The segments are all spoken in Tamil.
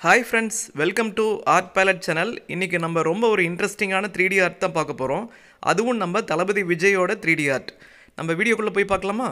Hi friends welcome to art palette channel இன்றைக்கி நம்ம ரொம்ப ஒரு இன்ட்ரெஸ்டிங்கான த்ரீ டி ஆர்ட் தான் பார்க்க போகிறோம் அதுவும் நம்ம தளபதி விஜயோட த்ரீ டி ஆர்ட் நம்ம வீடியோக்குள்ளே போய் பார்க்கலாமா?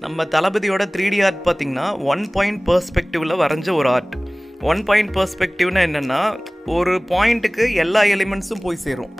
நம்ம தளபதியோட த்ரீ டி ஆர்ட் பார்த்திங்கன்னா ஒன் பாயிண்ட் பர்ஸ்பெக்டிவில் வரைஞ்ச ஒரு ஆர்ட் ஒன் பாயிண்ட் பர்ஸ்பெக்டிவ்னா என்னென்னா ஒரு பாயிண்ட்டுக்கு எல்லா எலிமெண்ட்ஸும் போய் சேரும்.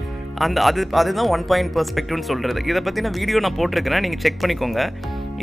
அந்த அது அதுதான் ஒன் பாயிண்ட் பெர்ஸ்பெக்டிவ்னு சொல்கிறது இதை பற்றின வீடியோ நான் போட்டிருக்கிறேன். நீங்கள் செக் பண்ணிக்கோங்க.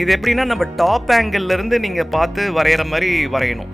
இது எப்படின்னா நம்ம டாப் ஆங்கிள்லேருந்து நீங்கள் பார்த்து வரைகிற மாதிரி வரையணும்.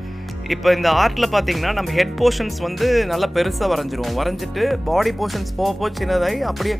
இப்போ இந்த ஆர்ட்டில் பார்த்தீங்கன்னா நம்ம ஹெட் போர்ஷன்ஸ் வந்து நல்லா பெருசாக வரைஞ்சிருவோம். வரைஞ்சிட்டு பாடி போர்ஷன்ஸ் போக போக சின்னதாகி அப்படியே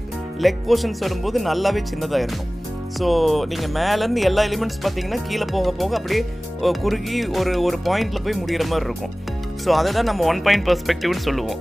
லெக் போர்ஷன்ஸ் வரும்போது நல்லாவே சின்னதாகிடணும். ஸோ நீங்கள் மேலேருந்து எல்லா எலிமெண்ட்ஸ் பார்த்தீங்கன்னா கீழே போக போக அப்படியே குறுகி ஒரு ஒரு பாயிண்டில் போய் முடிகிற மாதிரி இருக்கும். ஸோ அதை தான் நம்ம ஒன் பாயிண்ட் பெர்ஸ்பெக்டிவ்னு சொல்லுவோம்.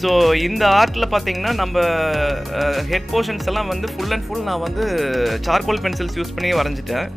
ஸோ இந்த ஆர்ட்டில் பார்த்தீங்கன்னா நம்ம ஹெட் போர்ஷன்ஸ் எல்லாம் வந்து ஃபுல் அண்ட் ஃபுல் நான் வந்து சார்கோல் பென்சில்ஸ் யூஸ் பண்ணி வரைஞ்சிட்டேன்.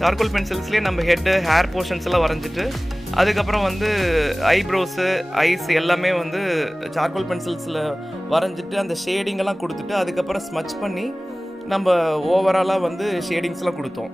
சார்கோல் பென்சில்ஸ்லேயே நம்ம ஹெட்டு ஹேர் போர்ஷன்ஸ் எல்லாம் வரைஞ்சிட்டு அதுக்கப்புறம் வந்து ஐப்ரோஸு ஐஸ் எல்லாமே வந்து சார்கோல் பென்சில்ஸில் வரைஞ்சிட்டு அந்த ஷேடிங்கெல்லாம் கொடுத்துட்டு அதுக்கப்புறம் ஸ்மச் பண்ணி நம்ம ஓவராலாக வந்து ஷேடிங்ஸ்லாம் கொடுத்தோம்.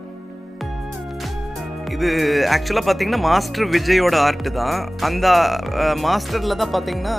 இது ஆக்சுவலாக பார்த்தீங்கன்னா மாஸ்டர் விஜயோட ஆர்ட் தான். அந்த மாஸ்டரில் தான் பார்த்தீங்கன்னா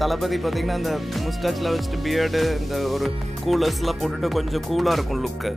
தளபதி பார்த்தீங்கன்னா அந்த முஸ்டாச்சில் வச்சுட்டு பியர்டு இந்த ஒரு கூலர்ஸ்லாம் போட்டுட்டு கொஞ்சம் கூலாக இருக்கும் லுக்கு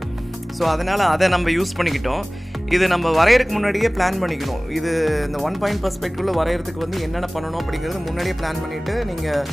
ஸோ அதனால் அதை நம்ம யூஸ் பண்ணிக்கிட்டோம். இது நம்ம வரையறதுக்கு முன்னாடியே பிளான் பண்ணிக்கணும். இது இந்த ஒன் பாயிண்ட் பர்ஸ்பெக்டிவில் வரையறதுக்கு வந்து என்னென்ன பண்ணணும் அப்படிங்கிறது முன்னாடியே பிளான் பண்ணிவிட்டு நீங்கள்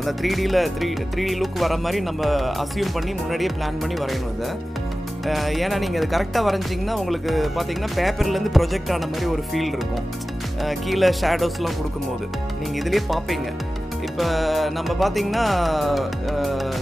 அந்த த்ரீ டியில் த்ரீ த்ரீ டி லுக் வர மாதிரி நம்ம அசியூம் பண்ணி முன்னாடியே பிளான் பண்ணி வரையணும் இதை. ஏன்னா நீங்கள் அது கரெக்டாக வரைஞ்சிங்கன்னா உங்களுக்கு பார்த்தீங்கன்னா பேப்பர்லேருந்து ப்ரொஜெக்ட் ஆன மாதிரி ஒரு ஃபீல் இருக்கும். கீழே ஷேடோஸ்லாம் கொடுக்கும்போது. நீங்கள் இதுலேயே பார்ப்பீங்க. இப்போ நம்ம பார்த்தீங்கன்னா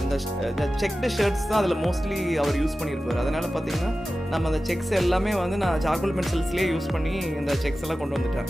இந்த இந்த செக்டு ஷர்ட்ஸ் தான் அதில் மோஸ்ட்லி அவர் யூஸ் பண்ணியிருப்பார் அதனால் பார்த்தீங்கன்னா நம்ம அந்த செக்ஸ் எல்லாமே வந்து நான் சார்கோல் பென்சில்ஸ்லேயே யூஸ் பண்ணி இந்த செக்ஸ் எல்லாம் கொண்டு வந்துட்டேன்.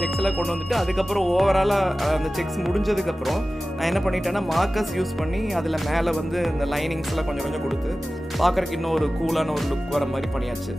செக்ஸ் எல்லாம் கொண்டு வந்துட்டு அதுக்கப்புறம் ஓவராலாக அந்த செக்ஸ் முடிஞ்சதுக்கப்புறம் நான் என்ன பண்ணிட்டேன்னா மார்க்கர்ஸ் யூஸ் பண்ணி அதில் மேலே வந்து இந்த லைனிங்ஸ்லாம் கொஞ்சம் கொஞ்சம் கொடுத்து பார்க்குறக்கு இன்னும் ஒரு கூலான ஒரு லுக் வர மாதிரி பண்ணியாச்சு.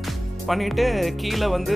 பண்ணிவிட்டு கீழே வந்து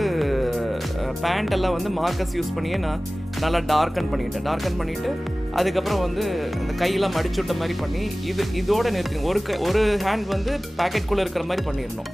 பேண்ட் எல்லாம் வந்து மார்க்கர்ஸ் யூஸ் பண்ணியே நான் நல்லா டார்க்கன் பண்ணிட்டேன் டார்க்கன் பண்ணிவிட்டு அதுக்கப்புறம் வந்து அந்த கையெல்லாம் மடிச்சு விட்ட மாதிரி பண்ணி இது இதோட நிறுத்தி ஒரு க ஒரு ஹேண்ட் வந்து பேக்கெட்குள்ளே இருக்கிற மாதிரி பண்ணிடணும்.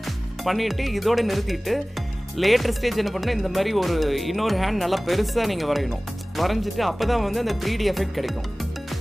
பண்ணிவிட்டு இதோட நிறுத்திட்டு லேட்டர் ஸ்டேஜ் என்ன பண்ணால் இந்த மாதிரி ஒரு இன்னொரு ஹேண்ட் நல்லா பெருசாக நீங்கள் வரையணும். வரைஞ்சிட்டு அப்போ தான் வந்து அந்த த்ரீ டி எஃபெக்ட் கிடைக்கும்.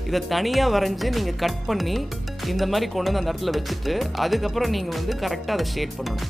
இதை தனியாக வரைஞ்சி நீங்கள் கட் பண்ணி இந்த மாதிரி கொண்டு வந்து அந்த இடத்துல வச்சுட்டு அதுக்கப்புறம் நீங்கள் வந்து கரெக்டாக அதை ஷேட் பண்ணணும்.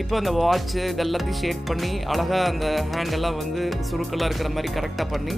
இப்போ அந்த வாட்ச்சு இதெல்லாத்தையும் ஷேட் பண்ணி அழகாக அந்த ஹேண்டெல்லாம் வந்து சுருக்கெல்லாம் இருக்கிற மாதிரி கரெக்டாக பண்ணி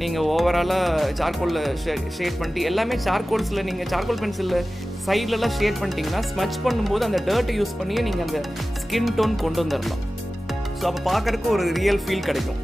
நீங்கள் ஓவராலாக சார்கோலில் ஷேட் பண்ணிட்டு எல்லாமே சார்கோல்ஸில் நீங்கள் சார்கோல் பென்சிலில் சைட்லலாம் ஷேட் பண்ணிட்டீங்கன்னா ஸ்மச் பண்ணும்போது அந்த டர்ட்டை யூஸ் பண்ணியே நீங்கள் அந்த ஸ்கின் டோன் கொண்டு வந்துடலாம் ஸோ அப்போ பார்க்குறக்கு ஒரு ரியல் ஃபீல் கிடைக்கும்.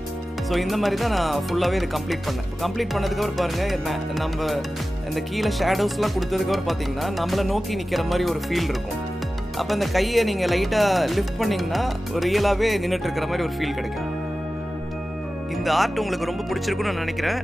ஸோ இந்த மாதிரி தான் நான் ஃபுல்லாகவே இது கம்ப்ளீட் பண்ணேன். இப்போ கம்ப்ளீட் பண்ணதுக்கப்புறம் பாருங்கள் நம்ம இந்த கீழே ஷேடோஸ்லாம் கொடுத்ததுக்கப்புறம் பார்த்தீங்கன்னா நம்மளை நோக்கி நிற்கிற மாதிரி ஒரு ஃபீல் இருக்கும். அப்போ இந்த கையை நீங்கள் லைட்டாக லிஃப்ட் பண்ணிங்கன்னா ஒரு ரியலாகவே நின்றுட்டு இருக்கிற மாதிரி ஒரு ஃபீல் கிடைக்கும். இந்த ஆர்ட் உங்களுக்கு ரொம்ப பிடிச்சிருக்குன்னு நான் நினைக்கிறேன்.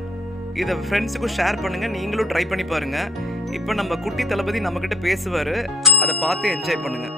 இதை ஃப்ரெண்ட்ஸுக்கும் ஷேர் பண்ணுங்கள் நீங்களும் ட்ரை பண்ணி பாருங்கள் இப்போ நம்ம குட்டி தளபதி நம்மக்கிட்ட பேசுவார். அதை பார்த்து என்ஜாய் பண்ணுங்கள்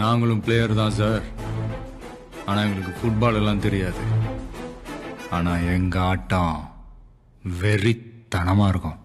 நாங்களும் பிளேயர் தான் சார் ஆனால் எங்களுக்கு ஃபுட்பால் எல்லாம் தெரியாது. ஆனால் எங்கள் ஆட்டம் வெறித்தனமாக இருக்கும்.